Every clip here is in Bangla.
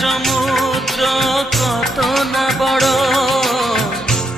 সমুদ্র কত না বড়?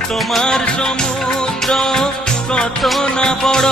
তোমার সমুদ্র কত না বড়?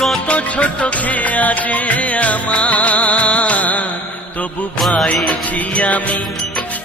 কত ছোট খেয়া যে আমার। তবু বাইছি আমি,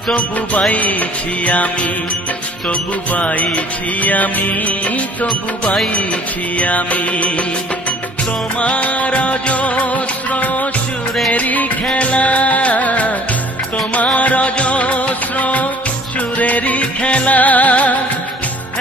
তবু বাইছি আমি, তবু বাইছি আমি, তবু বাইছি আমি। তোমার অজস্র খেলা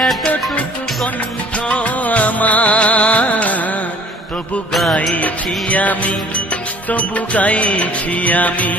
এতটুকু কণ্ঠ আমার। তবু গাইছি আমি, তবু গাইছি আমি,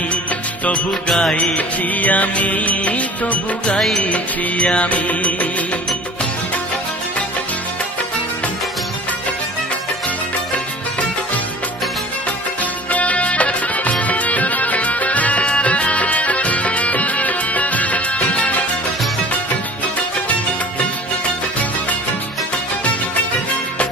তবু গাইছি আমি, তবু গাইছি আমি।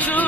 true.